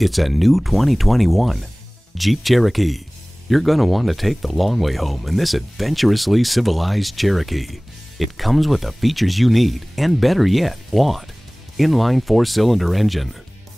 It's a new 2021 Jeep Cherokee. You're going to want to take the long way home in this adventurously civilized Cherokee. It comes with the features you need and better yet, want. Inline four-cylinder engine,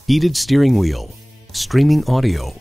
heated steering wheel, streaming audio,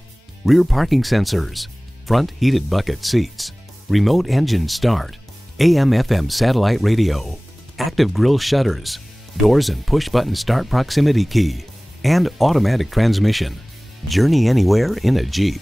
rear parking sensors, front heated bucket seats, remote engine start, AM FM satellite radio, active grille shutters, doors and push button start proximity key, and automatic transmission. Journey anywhere in a Jeep.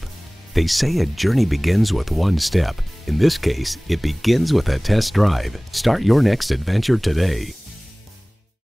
They say a journey begins with one step. In this case, it begins with a test drive. Start your next adventure today.